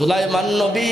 সুলাইমান নবী,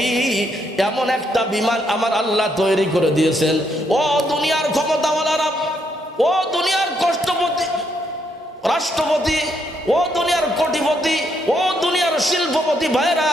এমন একটা বিমান আমার আল্লাহ তৈরি করে দিয়েছেন। ও দুনিয়ার ক্ষমতাওয়ালারা ও দুনিয়ার কষ্টপতি, রাষ্ট্রপতি, ও দুনিয়ার কোটিপতি, ও দুনিয়ার শিল্পপতি ভাইরা,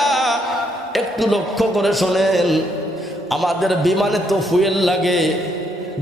একটু লক্ষ্য করে শোনেন, আমাদের বিমানে তো ফুয়েল লাগে,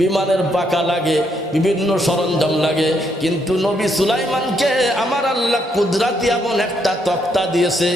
বিমানের পাকা লাগে, বিভিন্ন সরঞ্জাম লাগে, কিন্তু নবী সুলাইমানকে আমার আল্লাহ কুদরাতি এমন একটা তক্তা দিয়েছে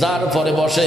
যার পরে বসে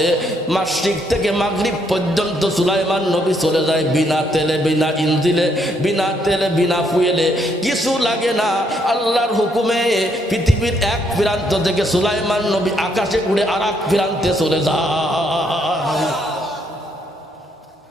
মাসিক থেকে মাগরিব পর্যন্ত সুলাইমান নবী চলে যায় বিনা তেলে, বিনা ইঞ্জিলে, বিনা তেলে, বিনা ফুয়েলে। কিছু লাগে না, আল্লাহর হুকুমে পৃথিবীর এক প্রান্ত থেকে সুলাইমান নবী আকাশে উড়ে আর এক প্রান্তে চলে যায়।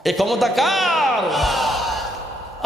এ ক্ষমতা কার?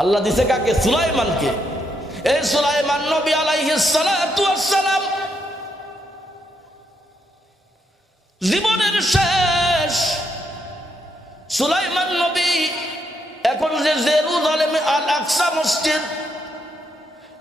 আল্লাহ দিছে কাকে? সুলাইমানকে। এই সুলাইমান নবী আলাইহিস সালাম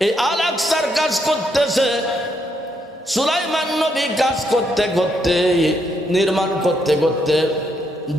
এই আল আকসার কাজ করতেছে, সুলাইমান নবী কাজ করতে করতে, নির্মাণ করতে করতে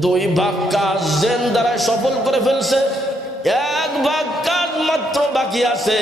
দুই ভাগ কাজ জেন দ্বারায় সফল করে ফেলছে। এক ভাগ কাজ মাত্র বাকি আছে।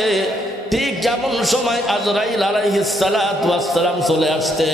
ঠিক যেমন সময় আজরাইল আলাইহিস সালাতু ওয়াসসালাম চলে আসছে,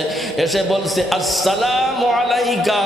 এসে বলছে, আসসালাম আলাইকা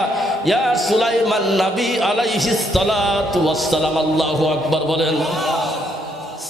ইয়া সুলাইমান নবী আলাইহিস সালাতু ওয়াসসালাম, আল্লাহু আকবার, বলেন।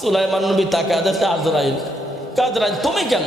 সুলাইমান নবী তাকে আদেশে আজরাইল। কাজরাইল, তুমি কেন?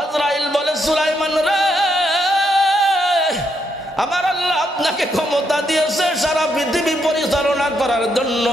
আজরাইল বলে, সুলাইমান রে, আমার আল্লাহ আপনাকে ক্ষমতা দিয়েছে সারা পৃথিবী পরিচালনা করার জন্য।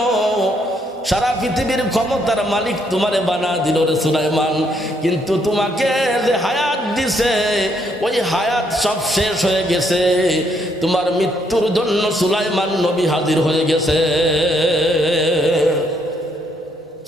সারা পৃথিবীর ক্ষমতার মালিক তোমারে বানা দিল রে সুলাইমান। কিন্তু তোমাকে যে হায়াত দিছে, ওই হায়াত সব শেষ হয়ে গেছে। তোমার মৃত্যুর জন্য সুলাইমান নবী হাজির হয়ে গেছে।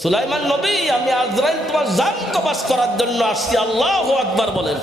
সুলাইমান নবী, আমি আজরাইল তোমার জান কবাস করার জন্য আসছি। আল্লাহ আকবার বলেন।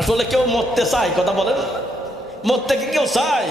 আসলে কেউ মরতে চায়, কথা বলেন। মরতে কি কেউ চায়?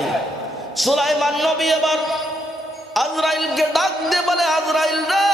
সুলাইমান নবী এবার আজরাইলকে ডাক দিয়ে বলে, আজরাইল রে,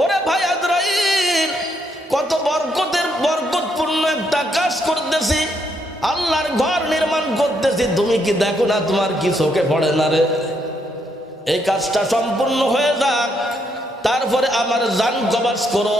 ওরে ভাই আজরাইল, কত বরকতের, বরকতপূর্ণ একটা কাজ করতেছি, আল্লাহর ঘর নির্মাণ করতেছি। তুমি কি দেখো না তোমার কি চোখে পড়ে না রে? এই কাজটা সম্পূর্ণ হয়ে যাক। তারপরে আমার জান কবাস করো।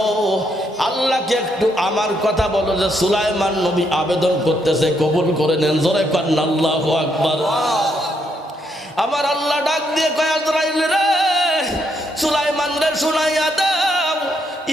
আল্লাহকে একটু আমার কথা বলো যে, সুলাইমান নবী আবেদন করতেছে, কবুল করে নেন। জোরে করেন আল্লাহ আকবার। আমার আল্লাহ ডাক দিয়ে কয়, আজরাইল রে, সুলাইমান রে শুনাইয়া দাও।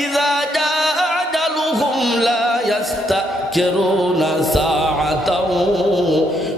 ইজা জা আজালুহুম লা ইয়াস্তাকিরুনা সাআতাও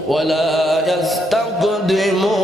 ওয়ালা ইয়াস্তাকদিমুন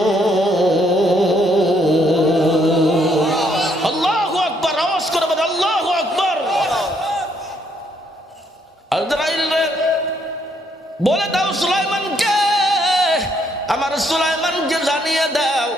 আমার সুলাইমানকে জানিয়ে দাও।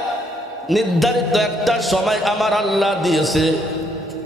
নির্ধারিত একটা সময় আমার আল্লাহ দিয়েছে।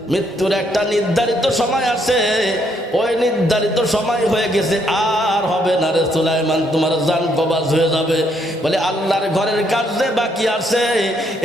মৃত্যুর একটা নির্ধারিত সময় আছে। ওই নির্ধারিত সময় হয়ে গেছে, আর হবে না রে সুলাইমান, তোমার জান কবাস হয়ে যাবে। বলে, আল্লাহর ঘরের কাজ যে বাকি আছে,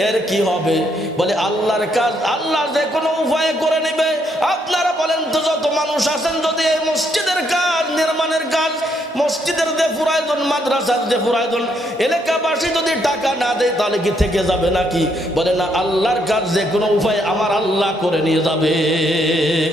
এর কি হবে? বলে, আল্লাহর কাজ, আল্লাহ যে কোনো উপায়ে করে নেবে। আপনারা বলেন তো, যত মানুষ আছেন, যদি এই মসজিদের কাজ, নির্মাণের কাজ, মসজিদের যে প্রয়োজন, মাদ্রাসার যে প্রয়োজন, এলাকাবাসী যদি টাকা না দেয়, তাহলে কি থেকে যাবে নাকি? বলে, না, আল্লাহর কাজ যে কোনো উপায় আমার আল্লাহ করে নিয়ে যাবে।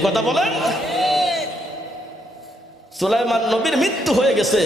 কথা বলেন? সুলাইমান নবীর মৃত্যু হয়ে গেছে।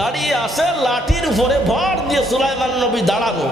দাঁড়িয়ে আছে, লাঠির উপরে ভর দিয়ে সুলাইমান নবী দাঁড়ানো।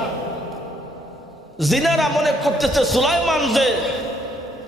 জিনারা মনে করতেছে, সুলাইমান যে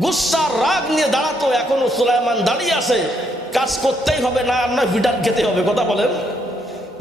গুসার রাগ নিয়ে দাঁড়াতো, এখনও সুলাইমান দাঁড়িয়ে আছে। কাজ করতেই হবে, না আপনার ভিটান খেতে হবে, কথা বলেন।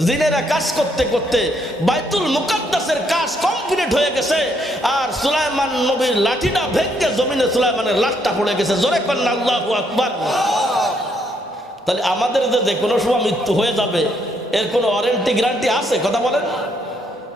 জিনেরা কাজ করতে করতে বাইতুল মুকাদ্দাসের কাজ কমপ্লিট হয়ে গেছে, আর সুলাইমান নবীর লাঠিটা ভেঙে জমিনে সুলাইমানের লাঠটা পড়ে গেছে। জোরে করেন আল্লাহু আকবার। তাহলে আমাদের যে যে কোনো সময় মৃত্যু হয়ে যাবে এর কোনো ওয়ারেন্টি গ্যারান্টি আছে? কথা বলেন।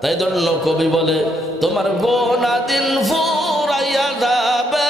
তাই জন্য কবি বলে তোমার গোনা দিন ফুরাইয়া যাবে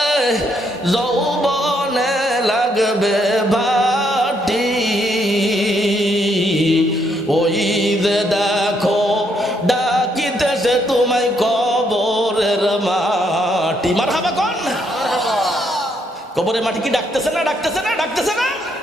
যৌবনে লাগবে ভাটি ওই যে দেখো ডাকিতেছে তোমায় কবরের মাটি। মার হাবা কন। কবরের মাটি কি ডাকতেছে না ডাকতেছে না ডাকতেছে না ডাকতেছে, ডাকতেছে। ডাকতেছে না ডাকতেছে, ডাকতেছে। ডাকতেছে না? ডাকতেছে, ডাকতেছে।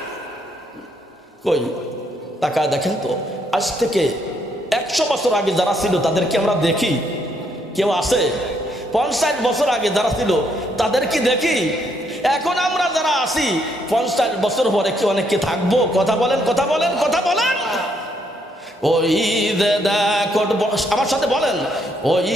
কবরের কই তাকায় দেখেন তো, আজ থেকে একশো বছর আগে যারা ছিল তাদেরকে আমরা দেখি। কেউ আছে? পঞ্চাশ বছর আগে যারা ছিল তাদের কি দেখি। এখন আমরা যারা আসি পঞ্চাশ বছর পরে কি অনেকে থাকব? কথা বলেন কথা বলেন কথা বলেন। ওই আমার সাথে বলেন। ওই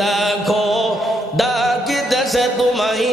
দেখো, ডাকিতেছে তোমায়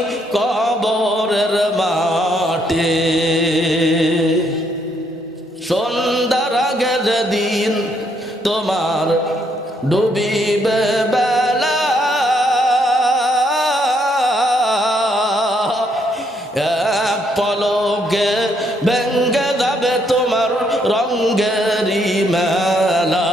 পলকে ভেঙ্গে যাবে তোমার রঙ্গেরি মেলা।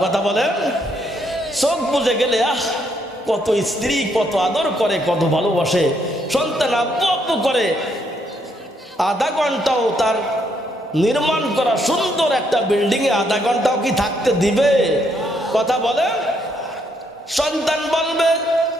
কথা বলেন? চোখ বুঝে গেলে, আহ, কত স্ত্রী, কত আদর করে, কত ভালোবাসে। সন্তান আব্বু আব্বু করে। আধা ঘন্টাও তার নির্মাণ করা সুন্দর একটা বিল্ডিং এ আধা ঘন্টাও কি থাকতে দিবে? কথা বলে সন্তান বলবে,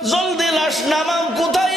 জলদি লাশ নামাম কোথায়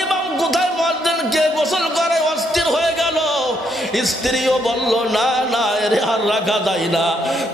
স্ত্রীও বলল, না না, এর আর রাখা যায় না।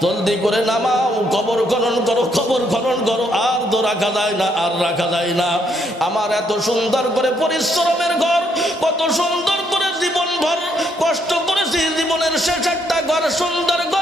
জলদি করে নামাও, কবর খনন করো, কবর খনন করো, আর তো রাখা যায় না, আর রাখা যায় না। আমার এত সুন্দর করে পরিশ্রমের ঘর, কত সুন্দর করে জীবন ভর কষ্ট করেছি, জীবনের শেষ একটা ঘর সুন্দর ঘর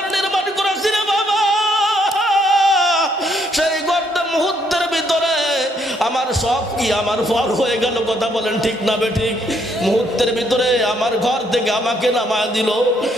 সব কি আমার ফল হয়ে গেল? কথা বলেন ঠিক না বে ঠিক? মুহূর্তের ভিতরে আমার ঘর থেকে আমাকে নামায় দিল।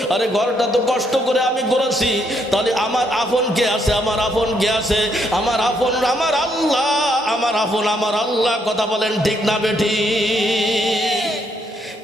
আরে ঘরটা তো কষ্ট করে আমি করেছি। তাহলে আমার আপন কে আছে? আমার আপন কে আছে? আমার আপন, আমার আল্লাহ, আমার আপন, আমার আল্লাহ। কথা বলেন ঠিক না বে ঠিক?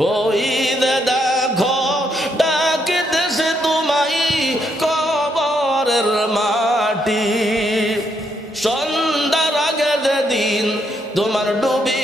ওই যে তোমার ডুবিবে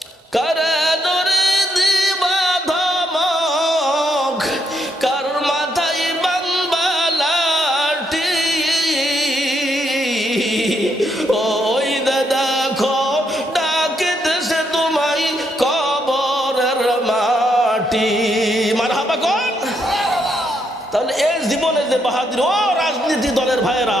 তাহলে এই জীবনে যে বাহাদুর, ও রাজনীতি দলের ভাইয়েরা,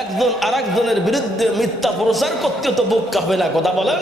একজন আরেকজনের বিরুদ্ধে মিথ্যা প্রচার করতে তো বুক কাঁপে না, কথা বলেন।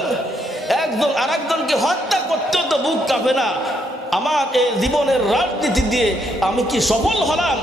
একজন আরেকজনকে হত্যা করতে তো বুক কাঁপে না। আমার এই জীবনের রাজনীতি দিয়ে আমি কি সফল হলাম?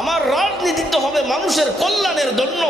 আমার রাজনীতি তো হবে মানুষের কল্যাণের জন্য।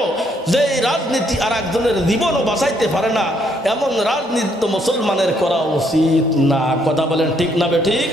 যে রাজনীতি আর একজনের জীবনও বাঁচাইতে পারে না, এমন রাজনীতি তো মুসলমানের করা উচিত না, কথা বলেন ঠিক না বে ঠিক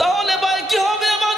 তাহলে ভাই কি হবে আমার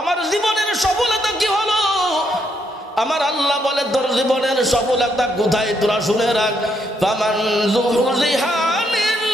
আমার জীবনের সফলতা কি হলো আমার আল্লাহ বলে তোর জীবনের সফলতা কোথায় তোরা শুনে রাখ? আনিন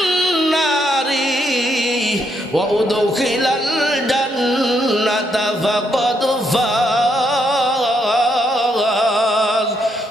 নারি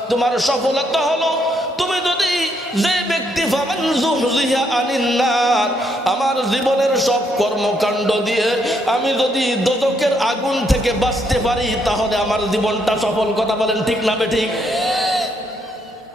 তোমার সফলতা হলো, তুমি যদি যে ব্যক্তি, ফামান যুহজিহা আনিন নার, আমার জীবনের সব কর্মকাণ্ড দিয়ে আমি যদি দোজকের আগুন থেকে বাঁচতে পারি, তাহলে আমার জীবনটা সফল। কথা বলেন ঠিক না বে ঠিক?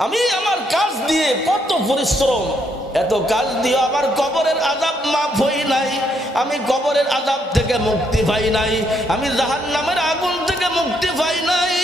আমি আমার কাজ দিয়ে কত পরিশ্রম। এত কাজ দিয়ে আমার কবরের আজাব মাফ হই নাই। আমি কবরের আজাব থেকে মুক্তি পাই নাই। আমি জাহান নামের আগুন থেকে মুক্তি পাই নাই।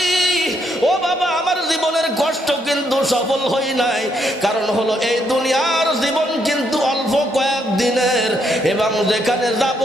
ও বাবা, আমার জীবনের কষ্ট কিন্তু সফল হই নাই। কারণ হলো এই দুনিয়ার জীবন কিন্তু অল্প কয়েক দিনের। এবং যেখানে যাব,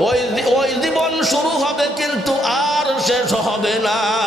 ওই ওই জীবন শুরু হবে কিন্তু আর শেষ হবে না।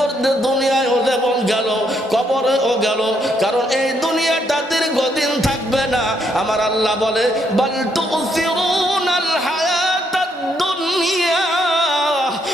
করতে দুনিয়ায় ও যেমন গেল, কবরে ও গেল, কারণ এই দুনিয়াটা দীর্ঘদিন থাকবে না। আমার আল্লাহ বলে, বল তুসিরুনাল হায়াতাদ দুনিয়া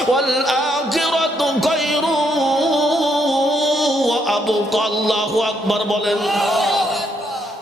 ওয়াল আখিরাতু খায়রু ওয়া আবকা আল্লাহু বলেন।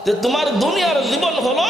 যে তোমার দুনিয়ার জীবন হলো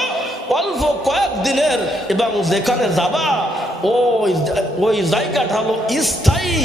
অল্প কয়েক দিনের, এবং যেখানে যাবা, ওই ওই জায়গাটা হলো স্থায়ী।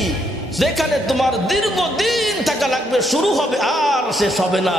যেখানে তোমার দীর্ঘদিন থাকা লাগবে, শুরু হবে আর শেষ হবে না।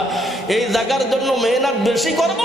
এই জায়গার জন্য মেহনত বেশি করব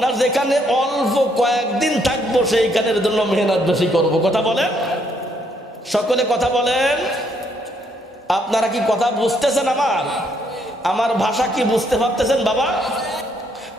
না যেখানে অল্প কয়েকদিন থাকব, সেইখানের জন্য মেহনত বেশি করব? কথা বলেন। সকলে কথা বলেন। আপনারা কি কথা বুঝতেছেন আমার? আমার ভাষা কি বুঝতে পারতেছেন বাবা?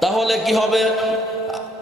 তাহলে কি হবে?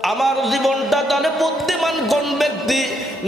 আমার জীবনটা তাহলে বুদ্ধিমান কোন ব্যক্তি?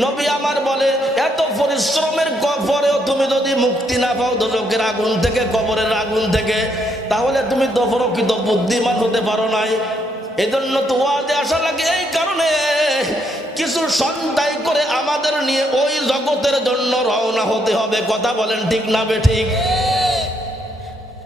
নবী আমার বলে, এত পরিশ্রমের আগুন থেকে, কবরের আগুন থেকে। তাহলে তুমি তো প্রকৃত বুদ্ধিমান হতে পারো নাই। এজন্য তো ওয়াজে আসা লাগে এই কারণে, কিছু সন্তাই করে আমাদের নিয়ে ওই জগতের জন্য রওনা হতে হবে। কথা বলেন ঠিক না বে ঠিক?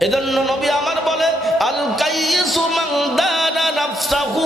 এজন্য নবী আমার বলে, আল কাইয়িসু মান দানা নাফসাহু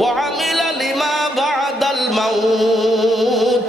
ওয়া আমিলা লিমা বাদাল মাউত।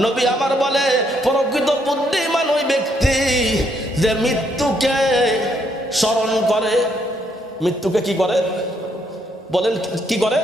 নবী আমার বলে, প্রকৃত বুদ্ধিমান ওই ব্যক্তি যে মৃত্যুকে স্মরণ করে। মৃত্যুকে কি করে? বলেন, কি করে?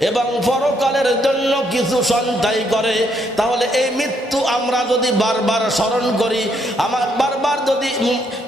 এবং পরকালের জন্য কিছু সন্তাই করে। তাহলে এই মৃত্যু আমরা যদি বারবার স্মরণ করি, আমার বারবার যদি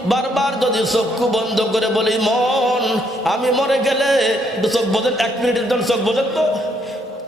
বারবার যদি চক্ষু বন্ধ করে বলি, মন, আমি মরে গেলে চোখ বোঝেন, এক মিনিটের জন্য চোখ বোঝেন তো।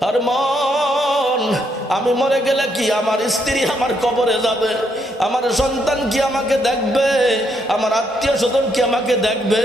আর মন আমি মরে গেলে কি আমার স্ত্রী আমার কবরে যাবে? আমার সন্তান কি আমাকে দেখবে? আমার আত্মীয় স্বজন কি আমাকে দেখবে?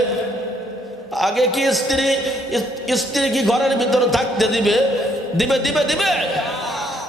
আগে কি স্ত্রী স্ত্রী কি ঘরের ভিতরে থাকতে দিবে? দিবে দিবে দিবে?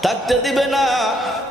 থাকতে দিবে না।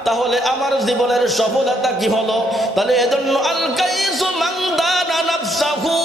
তাহলে আমার জীবনের সফলতা কি হলো? তাহলে এজন্য আল কাইসু মাংদানা নাফসাহু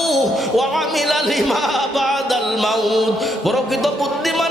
ওয়া আমিলা লিমা বাদাল মাউত। প্রকৃত বুদ্ধিমান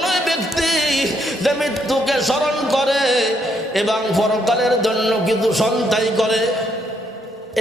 যে মৃত্যুকে স্মরণ করে এবং পরকালের জন্য কিন্তু সন্তাই করে,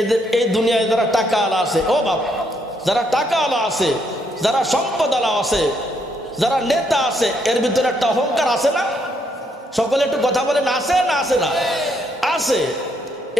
এদের, এই দুনিয়ায় যারা টাকা আলা আছে, ও বাবা যারা টাকা আলা আছে, যারা সম্পদ আলা আছে, যারা নেতা আছে, এর ভিতরে একটা অহংকার আছে না? সকলে একটু কথা বলেন, আছে না আছে না? আছে।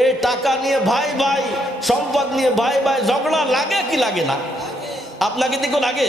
এই টাকা নিয়ে ভাই ভাই, সম্পদ নিয়ে ভাই ভাই ঝগড়া লাগে কি লাগে না? আপনাকে দিকেও লাগে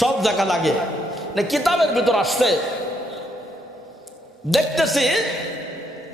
সব জায়গা লাগে। কিতাবের ভিতর আসছে দেখতেছি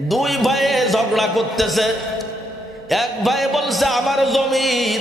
দুই ভাইয়ে ঝগড়া করতেছে। এক ভাই বলছে আমার জমিন।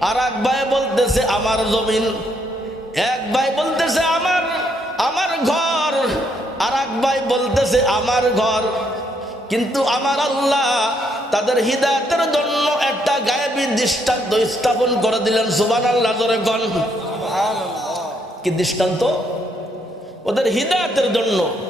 আর এক ভাই বলতেছে আমার জমিন। এক ভাই বলতেছে আমার আমার ঘর। আর এক ভাই বলতেছে আমার ঘর। কিন্তু আমার আল্লাহ তাদের হৃদায়তের জন্য একটা গায়েবী দৃষ্টান্ত স্থাপন করে দিলেন। সুবান আল্লাহ কি দৃষ্টান্ত? ওদের হৃদায়তের জন্য।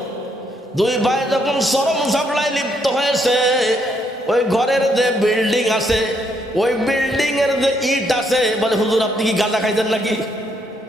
দুই ভাই যখন চরম ঝগড়ায় লিপ্ত হয়েছে, ওই ঘরের যে বিল্ডিং আছে, ওই বিল্ডিং এর যে ইট আছে, বলে, হুজুর, আপনি কি গাঁজা খাইছেন নাকি?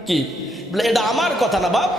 কি? বলে, এটা আমার কথা না, বাপ।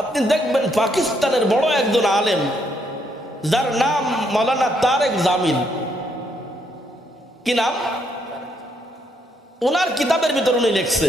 আপনি দেখবেন পাকিস্তানের বড় একজন আলেম, যার নাম মৌলানা তারেক জামিল। কি নাম? ওনার কিতাবের ভিতর উনি লিখছে,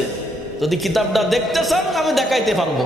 যদি কিতাবটা দেখতে চান, আমি দেখাইতে পারব।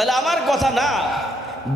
তাহলে আমার কথা না,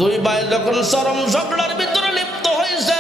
দুই ভাই যখন চরম ঝগড়ার ভিতরে লিপ্ত হয়েছে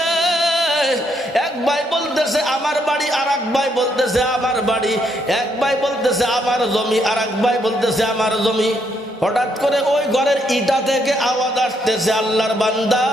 এক ভাই বলতেছে, আমার বাড়ি আর এক ভাই বলতেছে, আমার বাড়ি। এক ভাই বলতেছে, আমার জমি। আর এক ভাই বলতেছে, আমার জমি। হঠাৎ করে ওই ঘরের ইটা থেকে আওয়াজ আসতেছে, আল্লাহর বান্দা,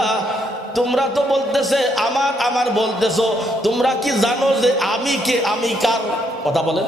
তোমরা তো বলতেছে, আমার আমার বলতেছো। তোমরা কি জানো যে আমি কে, আমি কার? কথা বলেন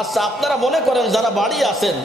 আচ্ছা আপনারা মনে করেন যারা বাড়ি আছেন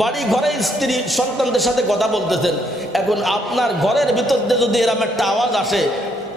বাড়ি ঘরে স্ত্রী সন্তানদের সাথে কথা বলতেছেন। এখন আপনার ঘরের ভিতর দিয়ে যদি এরম একটা আওয়াজ আসে,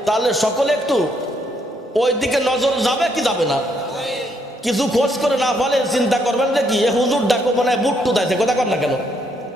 তাহলে সকলে একটু ওই দিকে নজর যাবে কি যাবে না? কিছু খোঁজ করে না ফলে চিন্তা করবেন যে কি, এ হুজুর ডাকো মানে বুট টুতাইছে, কথা কর না কেন?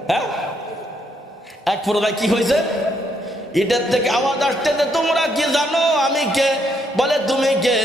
হ্যাঁ? এক পুরোটাই কি হয়েছে? এটার থেকে আওয়াজ আসছে যে, তোমরা কি জানো আমি কে? বলে, তুমি কে?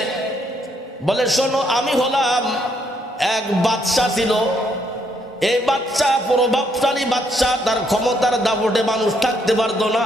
বলে, শোনো, আমি হলাম এক বাদশা ছিল। এই বাচ্চা প্রভাবশালী বাচ্চা, তার ক্ষমতার দাপটে মানুষ থাকতে পারতো না।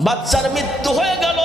বাচ্চার মৃত্যু হয়ে গেল।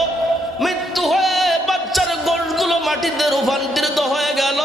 মৃত্যু হয়ে বাচ্চার গোলগুলো মাটিতে রূপান্তরিত হয়ে গেল।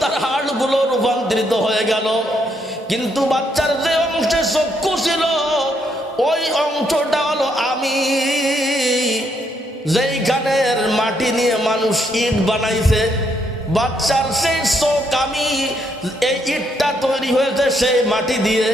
তার হাড়গুলো রূপান্তরিত হয়ে গেল। কিন্তু বাচ্চার যে অংশে চক্ষু ছিল, ওই অংশটা হলো আমি। যেইখানের মাটি নিয়ে মানুষ ইট বানাইছে বাচ্চার সেই শোক আমি এই ইটটা তৈরি হয়েছে সেই মাটি দিয়ে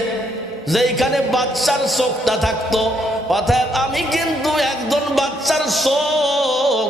যেখানে বাচ্চার চোখটা থাকতো। অর্থাৎ আমি কিন্তু একজন বাচ্চার চোখ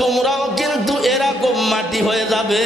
তোমরাও কিন্তু এরকম মাটি হয়ে যাবে।